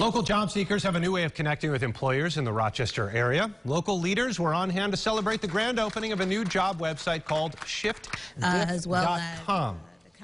Local job seekers have a new way of connecting with employers in the Rochester area. Local leaders were on hand to celebrate the grand opening of a new job website called shiftdiff.com. Uh, as well as, uh,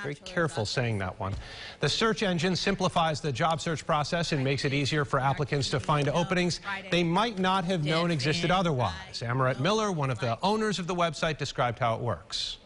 Very careful saying that one. The search engine simplifies the job search process and makes it easier for applicants to find openings they might not have known existed otherwise. Amaret Miller, one of the owners of the website, described how it works.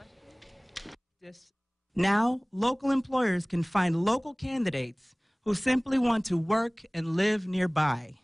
Now, local employers can find local candidates who simply want to work and live nearby.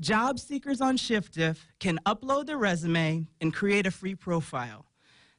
Job seekers on ShiftDiff can upload their resume and create a free profile.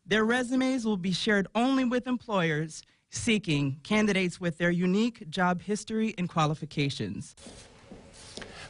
Their resumes will be shared only with employers seeking candidates with their unique job history and qualifications.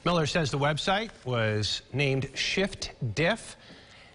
Miller says the website was named Shift Diff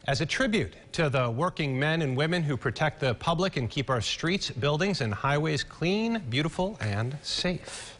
as a tribute to the working men and women who protect the public and keep our streets, buildings, and highways clean, beautiful, and safe.